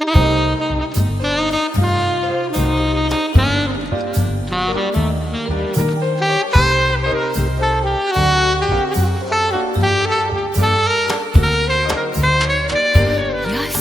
Я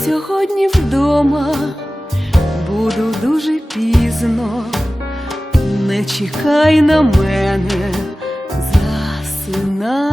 сьогодні вдома. Буду дуже пізно, не чекай на мене, засинай,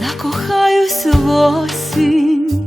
закохаюсь в осінь,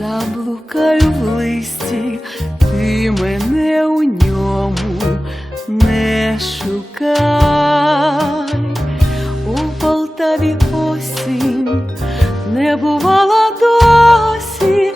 заблукаю в листі, ти мене у ньому не шукай, у Полтаві осінь не бувала досі,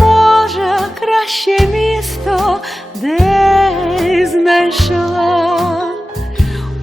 може, краще місто де знайшла.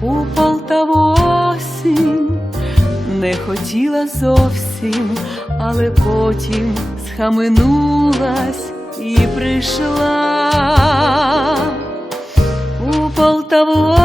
У Полтаву осінь, не хотіла зовсім, але потім схаменулась і прийшла у Полтаву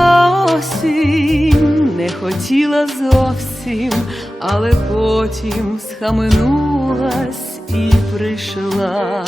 осінь не хотіла зовсім, але потім схаменулась і прийшла.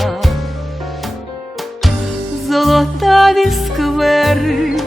Золотаві сквери,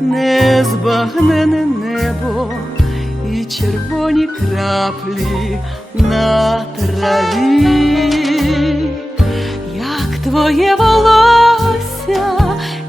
незбагнене небо і червоні краплі на траві, твоє волосся,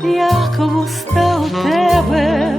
як вуста у тебе,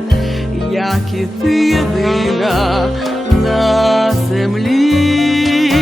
як і ти єдина на землі,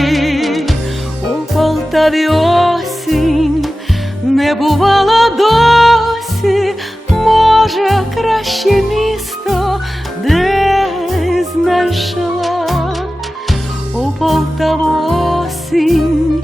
у Полтаві осінь не бувала досі, може, краще місто де знайшла. У Полтаву осінь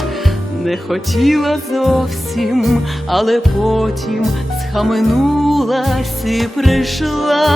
не хотіла зовсім, але потім схаменулась і прийшла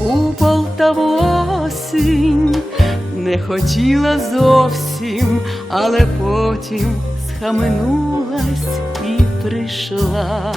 у Полтаву осінь не хотіла зовсім, але потім схаменулась і прийшла.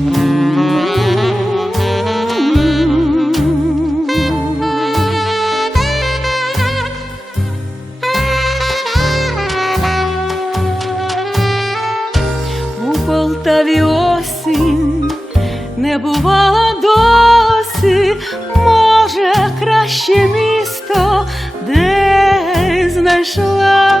Не бувала досі, може, краще місто де знайшла.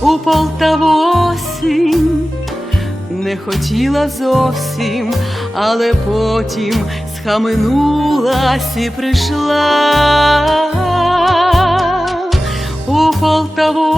У Полтаву осінь не хотіла зовсім, але потім схаменулась і прийшла. У Полтаву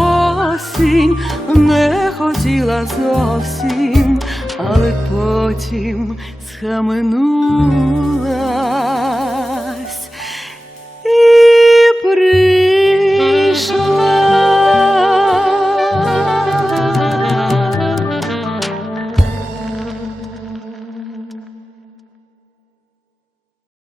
осінь не хотіла зовсім, але потім схаменула.